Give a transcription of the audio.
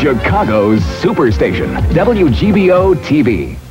Chicago's Superstation, WGBO TV.